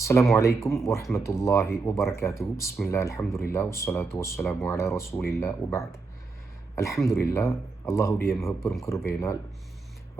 அஸ்லாம் வலைக்கும் வரமத்துல்லாஹி வபரகாத்து பிஸ்மில்லா அலமதுல்லா உஸ்லாத்து வஸ்லாம் அலா ரசூலில்லா உபாத் அலமதுல்லா அல்லாஹுடைய மிகப்பெரும் கிருபையினால்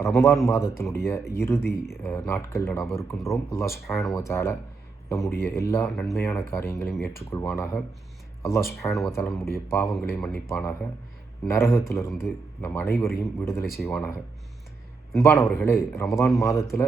ரமதான் மாதத்தினுடைய இறுதி நாட்களில் நாம் இருக்கின்றோம். அல்லாஹ் சுஹானுவத்தால நம்முடைய எல்லா நன்மையான காரியங்களையும் ஏற்றுக்கொள்வானாக. அல்லாஹ் சுஹானுவத்தால நம்முடைய பாவங்களை மன்னிப்பானாக. நரகத்திலிருந்து நம் அனைவரையும் விடுதலை செய்வானாக. அன்பானவர்களே ரமதான் மாதத்தில்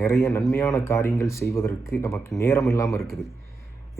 நிறைய நன்மையான காரியங்கள் செய்வதற்கு நமக்கு நேரம் இல்லாமல் இருக்குது.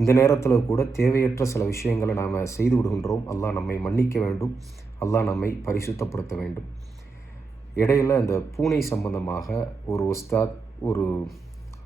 இந்த நேரத்தில் கூட தேவையற்ற சில விஷயங்களை நாம் செய்து விடுகின்றோம். அல்லாஹ் நம்மை மன்னிக்க வேண்டும். அல்லாஹ் நம்மை பரிசுத்தப்படுத்த வேண்டும். இடையில் அந்த பூனை சம்பந்தமாக ஒரு உஸ்தாத் ஒரு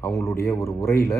அவங்களுடைய ஒரு உரையில்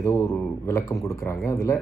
ஏதோ ஒரு விளக்கம் கொடுக்குறாங்க. அதில்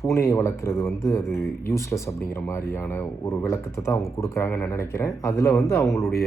பூனையை வளர்க்குறது வந்து அது யூஸ்லெஸ் அப்படிங்கிற மாதிரியான ஒரு விளக்கத்தை தான் அவங்க கொடுக்குறாங்கன்னு நான் நினைக்கிறேன். அதில் வந்து அவங்களுடைய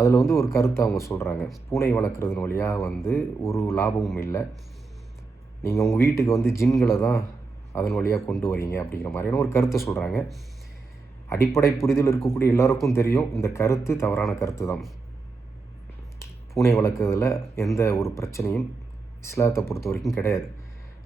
அதில் வந்து ஒரு கருத்தை அவங்க சொல்கிறாங்க பூனை வளர்க்குறதுன் வழியாக வந்து ஒரு லாபமும் இல்லை. நீங்கள் உங்கள் வீட்டுக்கு வந்து ஜின்களை தான் அதன் வழியாக கொண்டு வரீங்க அப்படிங்கிற மாதிரியான ஒரு கருத்தை சொல்கிறாங்க அடிப்படை புரிதல் இருக்கக்கூடிய எல்லாருக்கும் தெரியும். இந்த கருத்து தவறான கருத்து தான். பூனை வளர்க்குறதுல எந்த ஒரு பிரச்சனையும் இஸ்லாத்தை பொறுத்த வரைக்கும் கிடையாது.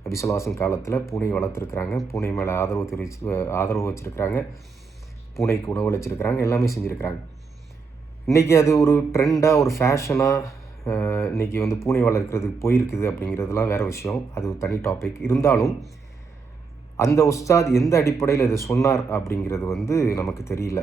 நபிசுலாசன் காலத்தில் பூனை வளர்த்துருக்குறாங்க. பூனை மேலே ஆதரவு தெரிவிச்சு ஆதரவு வச்சுருக்குறாங்க. பூனைக்கு உணவு வச்சுருக்குறாங்க எல்லாமே செஞ்சுருக்கிறாங்க. இன்றைக்கி அது ஒரு ட்ரெண்டாக ஒரு ஃபேஷனாக இன்றைக்கி வந்து பூனை வளர்க்குறதுக்கு போயிருக்குது அப்படிங்கிறதுலாம் வேறு விஷயம். அது தனி டாபிக் இருந்தாலும் அந்த உஸ்தாத் எந்த அடிப்படையில் இதை சொன்னார் அப்படிங்கிறது வந்து நமக்கு தெரியல.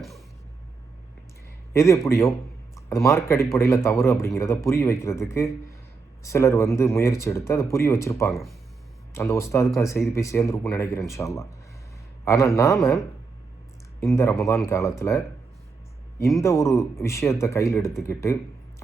எது எப்படியோ அது மார்க் அடிப்படையில் தவறு அப்படிங்கிறத புரிய வைக்கிறதுக்கு சிலர் வந்து முயற்சி எடுத்து அதை புரிய வச்சுருப்பாங்க. அந்த உஸ்தாதுக்கு அது செய்து போய் சேர்ந்துருக்கும்னு நினைக்கிறேன் இன்ஷால்லா ஆனால் நாம் இந்த ரமதான் காலத்தில் இந்த ஒரு விஷயத்தை கையில் எடுத்துக்கிட்டு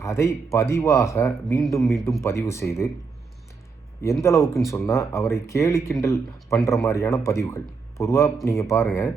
அதை பதிவாக மீண்டும் மீண்டும் பதிவு செய்து எந்த அளவுக்குன்னு சொன்னால் அவரை கேலி கிண்டல் பண்ணுற மாதிரியான பதிவுகள். பொதுவாக நீங்கள் பாருங்கள்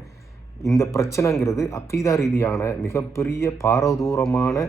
இந்த பிரச்சனைங்கிறது அக்கீதா ரீதியான மிகப்பெரிய பாரதூரமான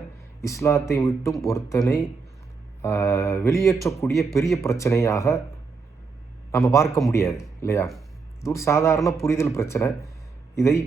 இஸ்லாத்தை விட்டும் ஒருத்தனை வெளியேற்றக்கூடிய பெரிய பிரச்சனையாக நம்ம பார்க்க முடியாது இல்லையா? இது ஒரு சாதாரண புரிதல் பிரச்சனை. இதை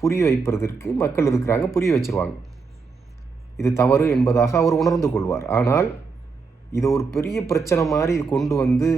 புரிய வைப்பதற்கு மக்கள் இருக்கிறாங்க புரிய வச்சுருவாங்க. இது தவறு என்பதாக அவர் உணர்ந்து கொள்வார். ஆனால் இதை ஒரு பெரிய பிரச்சனை மாதிரி கொண்டு வந்து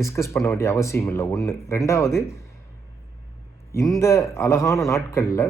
டிஸ்கஸ் பண்ண வேண்டிய அவசியம் இல்லை. ஒன்று ரெண்டாவது இந்த அழகான நாட்களில்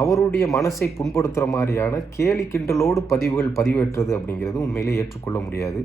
அவருடைய மனசை புண்படுத்துகிற மாதிரியான கேலி கிண்டலோடு பதிவுகள் பதிவேற்றுறது அப்படிங்கிறது உண்மையிலே ஏற்றுக்கொள்ள முடியாது.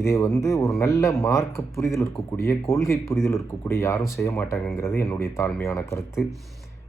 இதை வந்து ஒரு நல்ல மார்க்க புரிதல் இருக்கக்கூடிய கொள்கை புரிதல் இருக்கக்கூடிய யாரும் செய்ய மாட்டாங்கங்கிறது என்னுடைய தாழ்மையான கருத்து.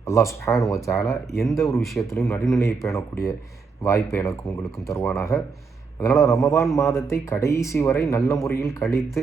அல்லாஹ் சுஹானு வச்சால எந்த ஒரு விஷயத்திலையும் நடுநிலையை பேணக்கூடிய வாய்ப்பை எனக்கும் உங்களுக்கும் தருவானாக. அதனால் ரமதான் மாதத்தை கடைசி வரை நல்ல முறையில் கழித்து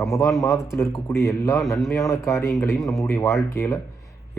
ரமதான் மாதத்தில் இருக்கக்கூடிய எல்லா நன்மையான காரியங்களையும் நம்முடைய வாழ்க்கையில்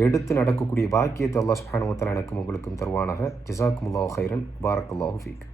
எடுத்து நடக்கக்கூடிய பாக்கியத்தை அல்லாஹ் சுஹானுவத்தால் எனக்கும் உங்களுக்கும் தருவானாக. ஜிசாக்குமுல்லாஹ் ஹைரன் பாரக் அல்லாஹு ஃபீக்.